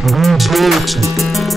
Translated